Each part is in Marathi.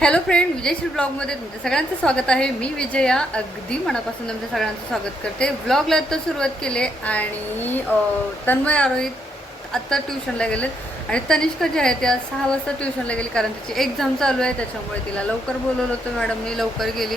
हॅलो फ्रेंड विजयश्री ब्लॉगमध्ये तुमचं सगळ्यांचं स्वागत आहे. मी विजया अगदी मनापासून तुमच्या सगळ्यांचं स्वागत करते. ब्लॉगला आत्ता सुरुवात केले आणि तन्मय आरोहित आत्ता ट्युशनला गेले आणि तनिष्का जी आहे त्या सहा वाजता ट्युशनला गेली कारण तिची एक्झाम चालू आहे त्याच्यामुळे तिला लवकर बोलवलं होतं मॅडमनी लवकर गेली.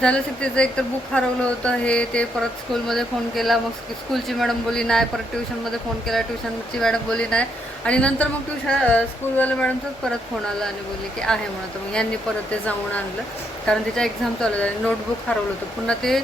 झालं की तिचं एकतर बुक हरवलं होतं हे ते परत स्कूलमध्ये फोन केला. मग स्कूलची मॅडम बोली नाही परत ट्युशनमध्ये फोन केला. ट्युशनची मॅडम बोली नाही. आणि नंतर मग ट्युशन स्कूलवाल्या मॅडमचाच परत फोन आला आणि बोलली की आहे म्हणत मग यांनी परत ते जाऊन आणलं. कारण तिच्या एक्झाम चालू झाली नोटबुक हरवलं होतं. पुन्हा ते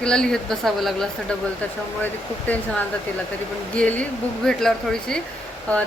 तिला लिहित बसावं लागलं असतं डबल त्याच्यामुळे ती खूप टेन्शन आलं तिला. तरी पण गेली. बुक भेटल्यावर थोडीशी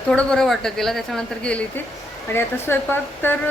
थोडं बरं वाटतं तिला. त्याच्यानंतर गेली ती. आणि आता स्वयंपाक तर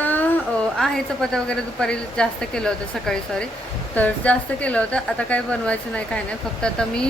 आहे. चपात्या वगैरे दुपारी जास्त केलं होतं सकाळी सॉरी तर जास्त केलं होतं. आता काय बनवायचं नाही काय नाही. फक्त आता मी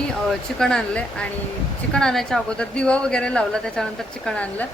चिकन आणलं आणि चिकन आणायच्या अगोदर दिवा वगैरे लावला त्याच्यानंतर चिकन आणलं.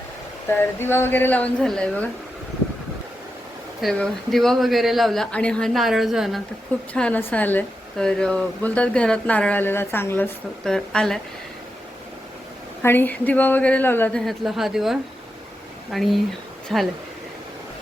तर दिवा वगैरे लावून झालं आहे बघा. हे बघा दिवा वगैरे लावला आणि हा नारळ जो आहे ना तर खूप छान असा आहे तर बोलतात घरात नारळ आलेला चांगला असतो तर आलाय. आणि दिवा वगैरे लावला त्याच्यातला हा दिवा. आणि झालं.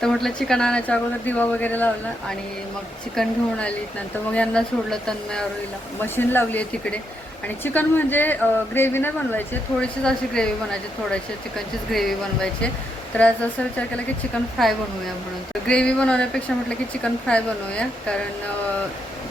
तर म्हटलं चिकन आणायच्या अगोदर दिवा वगैरे लावला आणि मग चिकन घेऊन आली. नंतर मग यांना सोडलं तन्मयावरीला मशीन लावली आहे तिकडे. आणि चिकन म्हणजे ग्रेव्ही नाही बनवायची. थोडीशीच अशी ग्रेव्ही बनायची थोडीशी चिकनचीच ग्रेव्ही बनवायची. तर आज असं विचार केला की चिकन फ्राय बनवूया म्हणून. तर ग्रेव्ही बनवण्यापेक्षा म्हटलं की चिकन फ्राय बनवूया. कारण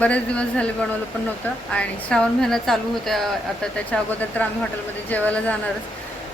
बरेच दिवस झाले बनवलं पण नव्हतं. आणि श्रावण महिना चालू होत्या. आता त्याच्या अगोदर तर आम्ही हॉटेलमध्ये जेवायला जाणारच.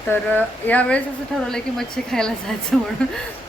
तर यावेळेस असं ठरवलं की मच्छी खायला जायचं म्हणून.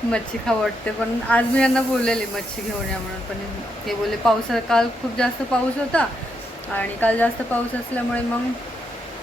मच्छी खावं वाटते. पण आज मी यांना बोललेली मच्छी घेऊन या म्हणून. पण ते बोलले पाऊस काल खूप जास्त पाऊस होता आणि काल जास्त पाऊस असल्यामुळे मग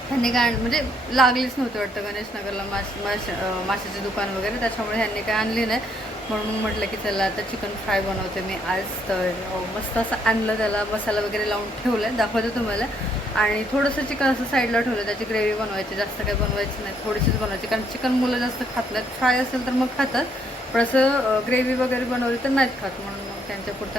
ह्यांनी काय आण- म्हणजे लागलीच नव्हती वाटतं गणेशनगरला माश माश माशाचे दुकान वगैरे. त्याच्यामुळे ह्यांनी काय आणली नाही. म्हणून मग म्हटलं की चला आता चिकन फ्राय बनवते मी आज. तर मस्त असं आणलं त्याला मसाला वगैरे लावून ठेवलं आहे दाखवते तुम्हाला. आणि थोडंसं चिकन असं साईडला ठेवलं त्याची ग्रेव्ही बनवायची जास्त काही बनवायची नाही थोडीशीच बनवायची. कारण चिकन मुलं जास्त खात नाहीत. फ्राय असेल तर मग खातात पण असं ग्रेव्ही वगैरे बनवली तर नाहीत खात. म्हणून मग त्यांच्या पुरतं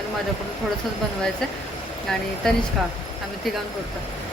आणि माझ्यापुरतं थोडंसंच बनवायचं आहे आणि तनिष्का आम्ही तिघांपुरतं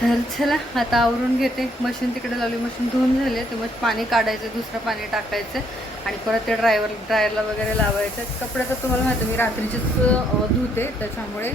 तर चला आता आवरून घेते. मशीन तिकडे लावली. मशीन धुवून झाले. ते मग पाणी काढायचं दुसरं पाणी टाकायचं आणि परत ते ड्रायव्हर ड्रायरला वगैरे लावायचं. कपडे तर तुम्हाला माहिती आहे, मी रात्रीचीच धुते त्याच्यामुळे.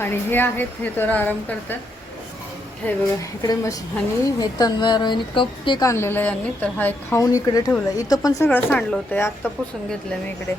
आणि हे आहेत हे तर आराम करतात. हे बघा इकडे मशीन आणि हे तन्मयारोनी कप केक आणलेला आहे यांनी तर हा एक खाऊन इकडे ठेवला. इथं पण सगळं सांडलं होतं आत्ता पुसून घेतलं मी इकडे.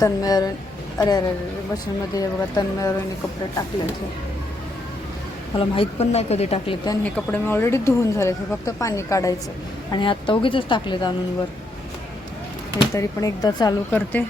तन्मयारोनी अरे अरे अरे मशीनमध्ये हे बघा तन्मयारोनी कपडे टाकले हे मला माहीत पण नाही कधी टाकले ते आणि हे कपडे मी ऑलरेडी धुवून झाले हे फक्त पाणी काढायचं. आणि आत्ता उगीच टाकलेत आणून वर. तरी पण एकदा चालू करते.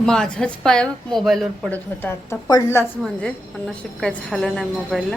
माझाच पाय मोबाईलवर पडत होता. आत्ता पडलाच म्हणजे पण नशीब काही झालं नाही मोबाईलला.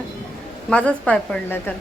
माझाच पाय पडला तर.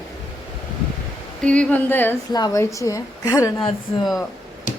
टी व्ही बंद आहे आज लावायची आहे कारण आज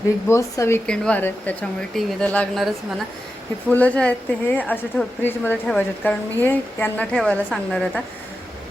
बिग बॉसचा विकेंड वार आहे त्याच्यामुळे टी व्ही तर लागणारच म्हणा. हे फुलं जे आहेत ते हे असे ठेव फ्रीजमध्ये ठेवायचे आहेत कारण मी हे यांना ठेवायला सांगणार आता.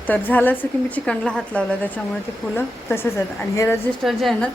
तर झालं असं की मी चिकनला हात लावला त्याच्यामुळे ते फुलं तसेच आहेत. आणि हे रजिस्टर जे आहे ना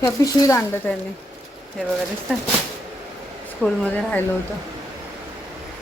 त्या पिशवीत आणलं त्यांनी. हे बघा दिसतं स्कूलमध्ये राहिलं होतं.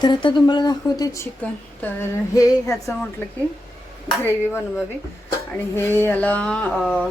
तर आता तुम्हाला दाखवते चिकन. तर हे ह्याचं म्हटलं की ग्रेव्ही बनवावी. आणि हे याला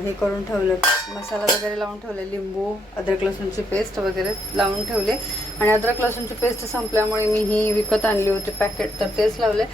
हे करून ठेवलं. मसाला वगैरे लावून ठेवले लिंबू अद्रक लसूणची पेस्ट वगैरे लावून ठेवले. आणि अद्रक लसूणची पेस्ट संपल्यामुळे मी ही विकत आणली होती पॅकेट तर तेच लावले.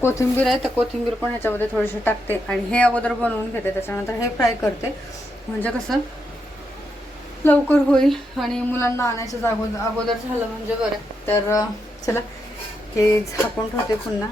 कोथिंबीर आहे तर कोथिंबीर पण ह्याच्यामध्ये थोडीशी टाकते. आणि हे अगोदर बनवून घेते. त्याच्यानंतर हे फ्राय करते. म्हणजे कसं लवकर होईल आणि मुलांना आणायचं अगोदर अगोदर झालं म्हणजे बरं. तर चला हे झाकून ठेवते पुन्हा.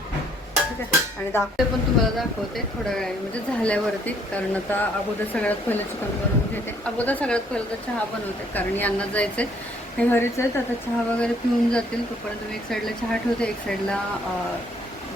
ठीक आहे? आणि दाखवते पण तुम्हाला दाखवते थोड्या वेळाने. म्हणजे झाल्यावरती कारण आता अगोदर सगळ्यात पहिलं चिकन बनवून घेते. अगोदर सगळ्यात पहिलं तर चहा बनवते कारण यांना जायचं आहे हे घरीच आहेत आता चहा वगैरे पिऊन जातील तोपर्यंत मी एक साईडला चहा ठेवते एक साईडला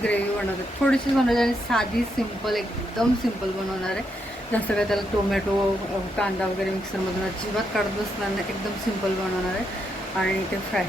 ग्रेव्ही बनवते. थोडीशीच बनवते आणि साधी सिंपल एकदम सिंपल बनवणार आहे. जास्त काय त्याला टोमॅटो कांदा वगैरे मिक्सरमधून अजिबात काढत बसणार नाही. एकदम सिंपल बनवणार आहे. आणि ते फ्राय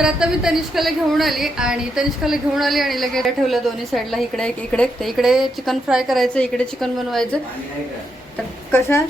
तर आता मी तनिष्काला घेऊन आली आणि तनिष्काला घेऊन आली आणि लगेच ठेवलं दोन्ही साईडला इकडे एक इकडे ते इकडे चिकन फ्राय करायचं इकडे चिकन बनवायचं. तर कशा?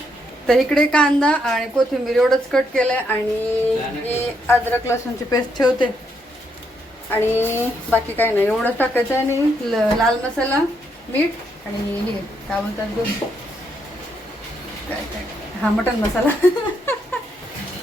तर इकडे कांदा आणि कोथिंबीर एवढंच कट केलंय आणि अद्रक लसूणची पेस्ट ठेवते. आणि बाकी काही नाही. एवढंच टाकायचं आणि ल- लाल मसाला मीठ आणि हे काय बोलतात काय काय हा मटन मसाला.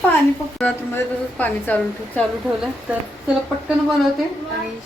पाणी फक्त रात्रमध्ये तसंच पाणी चालू चालू ठेवलं तर चला पटकन बनवते आणि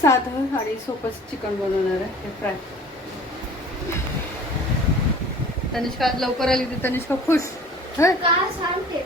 साधं आणि सोपं चिकन बनवणार आहे हे फ्राय. तनिष्का आज लवकर आली ती तनिष्का खुश. का सांगते.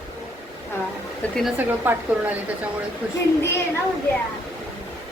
हा तर तिनं सगळं पाठ करून आली त्याच्यामुळे खुश. हिंदी आहे ना उद्या.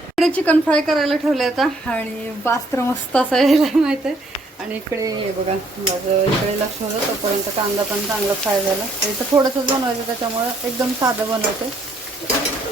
इकडे चिकन फ्राय करायला ठेवलं आता आणि वास्त्र मस्त असं यायला माहीत आहे. आणि इकडे हे बघा माझं इकडे लक्ष होतं तोपर्यंत कांदा पण चांगला फ्राय झाला. तर इथं थोडंसंच बनवायचं त्याच्यामुळं एकदम साधं बनवते.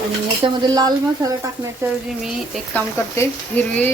आणि याच्यामध्ये लाल मसाला टाकण्याच्याऐवजी मी एक काम करते हिरवी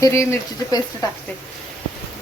हिरवी मिरचीची पेस्ट टाकते.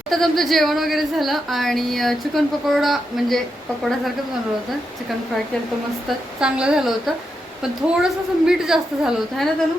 आता आमचं जेवण वगैरे झालं आणि चिकन पकोडा म्हणजे पकोड्यासारखंच बनवलं होतं. चिकन फ्राय केलं तर मस्त चांगलं झालं होतं. पण थोडंसं असं मीठ जास्त झालं होतं है ना तनु?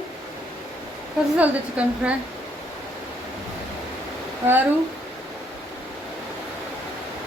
कसं झालं ते चिकन फ्राय? अरू?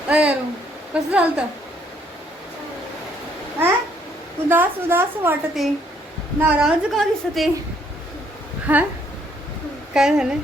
अय अरू कसं झालं तर उदास उदास वाटत नाराज का दिसत हा? काय झालंय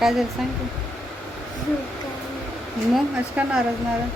काय झालं सांग तू. मग? आज का नाराज नाराज?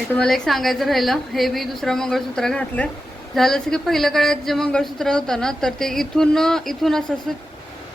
आणि तुम्हाला एक सांगायचं राहिलं हे मी दुसरं मंगळसूत्र घातलं. झालं असं की पहिल्या काळात जे मंगळसूत्र होतं ना तर ते इथून इथून असं असं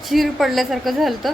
चीर पडल्यासारखं झालं होतं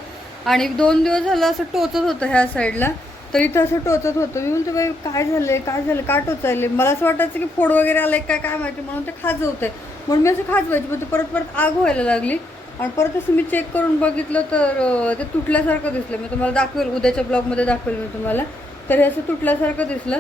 आणि दोन दिवस झालं असं टोचत होतं ह्या साईडला. तर इथं असं टोचत होतं. मी म्हणते बाई काय झालंय? काय झालं का टोचायले? मला असं वाटायचं की फोड वगैरे आलंय काय काय माहिती? म्हणून ते खाजवतंय. म्हणून मी असं खाजवायची. मग ते परत परत आग व्हायला लागली. आणि परत असं मी चेक करून बघितलं तर ते तुटल्यासारखं दिसलं. मी तुम्हाला दाखवेल उद्याच्या ब्लॉगमध्ये दाखवेल मी तुम्हाला. तर हे असं तुटल्यासारखं दिसलं.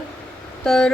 तर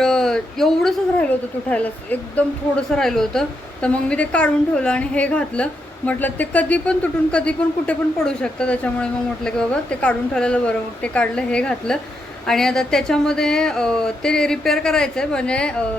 एवढंसंच राहिलं होतं तुटायला एकदम थोडंसं राहिलं होतं. तर मग मी ते काढून ठेवलं आणि हे घातलं. म्हटलं ते कधी पण तुटून कधी पण कुठे पण पडू शकतं. त्याच्यामुळे मग म्हटलं की बाबा ते काढून ठेवलेलं बरं. मग ते काढलं हे घातलं. आणि आता त्याच्यामध्ये ते रिपेअर करायचं आहे म्हणजे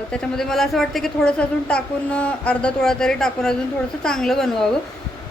त्याच्यामध्ये मला असं वाटतं की थोडंसं अजून टाकून अर्धा तोळा तरी टाकून अजून थोडंसं चांगलं बनवावं.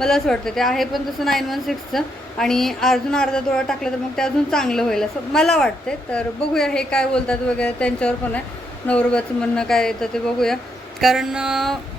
मला असं वाटतं ते आहे पण तसं नाईन वन सिक्सचं आणि अजून अर्धा तोळा टाकलं तर मग ते अजून चांगलं होईल असं मला वाटते तर बघूया हे काय बोलतात वगैरे त्यांच्यावर पण आहे. नवरबाचं म्हणणं काय येतं ते बघूया. कारण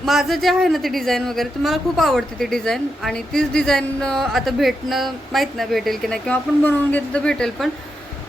माझं जे आहे ना ते डिझाईन वगैरे ते मला खूप आवडते ते डिझाईन आणि तीच डिझाईन आता भेटणं माहीत नाही भेटेल की नाही. किंवा आपण बनवून घेतलं तर भेटेल पण.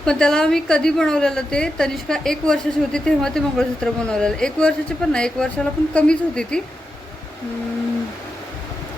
पण त्याला मी कधी बनवलेलं ते तनिष्का एक वर्षाची होती तेव्हा ते मंगळसूत्र बनवलेलं. एक वर्षाची पण नाही एक वर्षाला पण कमीच होती ती.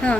हां.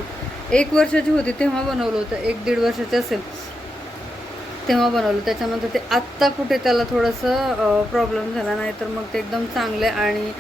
एक वर्षाची होती तेव्हा बनवलं होतं. एक दीड वर्षाची असेल तेव्हा बनवलं. त्याच्यानंतर ते आत्ता कुठे त्याला थोडंसं प्रॉब्लेम झाला. नाही तर मग ते एकदम चांगले आणि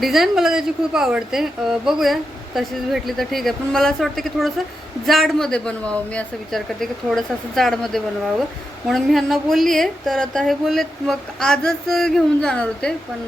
डिझाईन मला त्याची खूप आवडते. बघूया. तशीच भेटली तर ठीक आहे. पण मला असं वाटतं की थोडंसं जाडमध्ये बनवावं. मी असं विचार करते की थोडंसं असं जाडमध्ये बनवावं. म्हणून मी ह्यांना बोलली आहे. तर आता हे बोलले मग आजच घेऊन जाणार होते. पण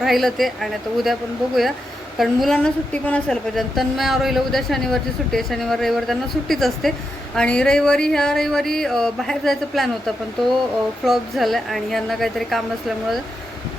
राहिलं ते. आणि आता उद्या पण बघूया. कारण मुलांना सुट्टी पण असायला पाहिजे. तन्मय आरोहीला उद्या शनिवारची सुट्टी आहे. शनिवार रविवार त्यांना सुट्टीच असते. आणि रविवारी ह्या रविवारी बाहेर जायचा प्लॅन होता. पण तो फ्लॉप झाला आणि यांना काहीतरी काम असल्यामुळं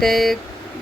ते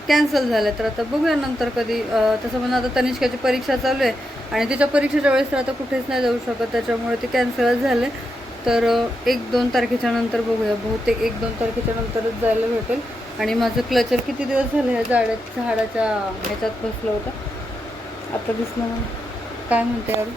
कॅन्सल झालं. तर आता बघूया नंतर कधी तसं म्हणून आता तनिष्काची परीक्षा चालू आहे. आणि तिच्या परीक्षेच्या वेळेस तर आता कुठेच नाही जाऊ शकत. त्याच्यामुळे ते कॅन्सलच झाले. तर एक दोन तारखेच्या नंतर बघूया. बहुतेक एक दोन तारखेच्या नंतरच जायला भेटेल. आणि माझं क्लचर किती दिवस झाले ह्या झाडा झाडाच्या ह्याच्यात बसलं होतं? आता दिसलं काय म्हणते यार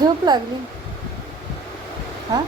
झोप लागली. हा?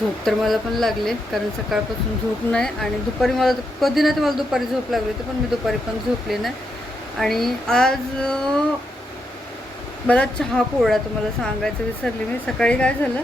झोप तर मला पण लागले कारण सकाळपासून झोप नाही. आणि दुपारी मला तर- कधी नाही तर मला दुपारी झोप लागली होती पण मी दुपारी पण झोपली नाही. आणि आज मला चहा पोळा तुम्हाला सांगायचं विसरले मी. सकाळी काय झालं?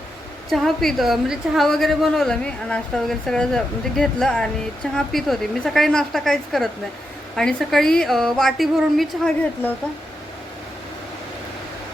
चहा पित म्हणजे चहा वगैरे बनवला मी नाश्ता वगैरे सगळं म्हणजे घेतलं आणि चहा पित होते. मी सकाळी नाश्ता काहीच करत नाही. आणि सकाळी वाटी भरून मी चहा घेतला होता.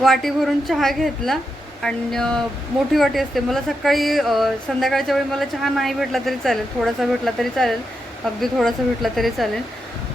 वाटी भरून चहा घेतला आणि मोठी वाटी असते. मला सकाळी संध्याकाळच्या वेळी मला चहा नाही भेटला तरी चालेल. थोडासा भेटला तरी चालेल. अगदी थोडासा भेटला तरी चालेल.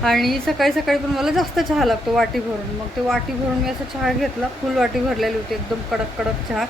आणि सकाळी सकाळी पण मला जास्त चहा लागतो वाटी भरून. मग ते वाटी भरून मी असा चहा घेतला फुल वाटी भरलेली होती एकदम कडक कडक चहा.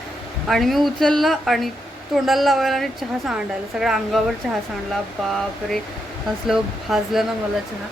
आणि मी उचलला आणि तोंडाला लावायला आणि चहा सांडायला. सगळ्या अंगावर चहा सांडला. बापरे! असलं भाजलं ना मला चहा.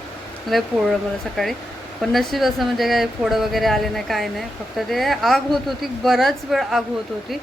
लय पोळलं मला सकाळी. पण नशीब असं म्हणजे काय फोडं वगैरे आले नाही काय नाही. फक्त ते आग होत होती बराच वेळ आग होत होती.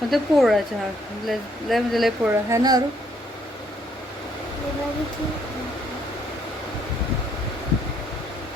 पण ते पोळा चहा लय लय म्हणजे लय पोळा है ना अरू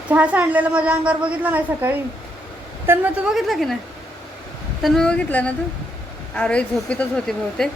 चहा सांडलेला माझ्या अंगावर बघितला नाही सकाळी. तन्मय तू बघितला की नाही? तन्मय बघितला ना तू? अरे झोपेतच होती बहुतेक.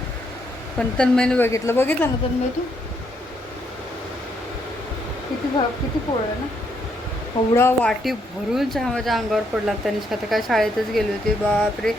पण तन्मयने बघितलं. बघितलं ना तन्मय तू? किती भा किती पोळं ना? एवढा वाटी भरून चहा माझ्या अंगावर पडला. तनिष्का तर काय शाळेतच गेली होती. बापरे.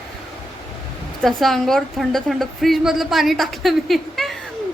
तसं अंगावर थंड थंड फ्रीजमधलं पाणी टाकलं मी.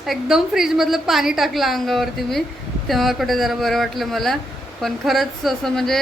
एकदम फ्रीजमधलं पाणी टाकलं अंगावरती मी तेव्हा कुठे जरा बरं वाटलं मला. पण खरंच असं म्हणजे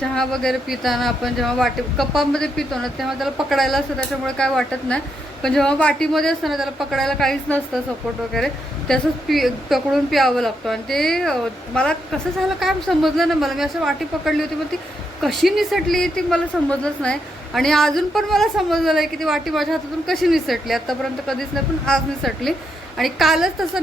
चहा वगैरे पिताना आपण जेव्हा वाटी कपामध्ये पितो ना तेव्हा त्याला पकडायला असतं त्याच्यामुळे काय वाटत नाही. पण जेव्हा वाटीमध्ये असतं ना त्याला पकडायला काहीच नसतं सपोर्ट वगैरे तसंच पि पकडून प्यावं लागतं. आणि ते मला कसं झालं काय समजलं नाही. मला मी असं वाटी पकडली होती पण ती कशी निसटली ती मला समजलंच नाही. आणि अजून पण मला समजलं आहे की ती वाटी माझ्या हातातून कशी निसटली. आत्तापर्यंत कधीच नाही पण आज निसटली. आणि कालच तसं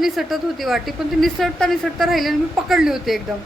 निसटत होती वाटी पण ती निसटता निसटता राहिली आणि मी पकडली होती एकदम.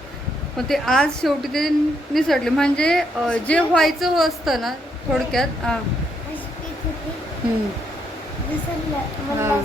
पण ते आज शेवटी ते निसटले. म्हणजे जे व्हायचं असतं ना थोडक्यात हां. हां.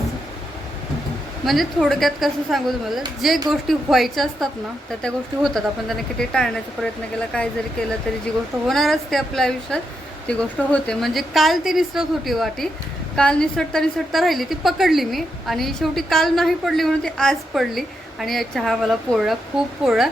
म्हणजे थोडक्यात कसं सांगू तुम्हाला जे गोष्टी व्हायच्या असतात ना तर त्या गोष्टी होतात. आपण त्यांना किती टाळण्याचा प्रयत्न केला काय जरी केलं तरी जी गोष्ट होणार असते आपल्या आयुष्यात ती गोष्ट होते. म्हणजे काल ती निसरत होती वाटी काल निसटता निसटता राहिली ती पकडली मी. आणि शेवटी काल नाही पडली म्हणून ती आज पडली. आणि चहा मला पोळला खूप पोळला.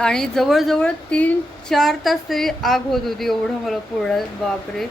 आणि जवळजवळ तीन चार तास तरी आग होत होती एवढं मला पोळला. बापरे.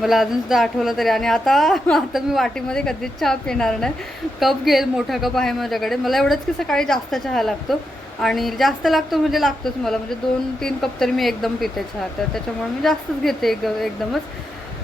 मला अजून सुद्धा आठवलं तरी. आणि आता आता मी वाटीमध्ये कधीच चहा पिणार नाही. कप घेईल मोठा कप आहे माझ्याकडे. मला एवढंच की सकाळी जास्त चहा लागतो. आणि जास्त लागतो म्हणजे लागतोच मला. म्हणजे दोन तीन कप तरी मी एकदम पिते चहा. तर त्याच्यामुळे मी जास्तच घेते एक एकदमच.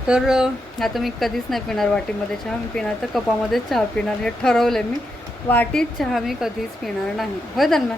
तर आता मी कधीच नाही पिणार वाटीमध्ये चहा मी पिणार तर कपामध्येच चहा पिणार हे ठरवलं मी. वाटीत चहा मी कधीच पिणार नाही. होय तन्मय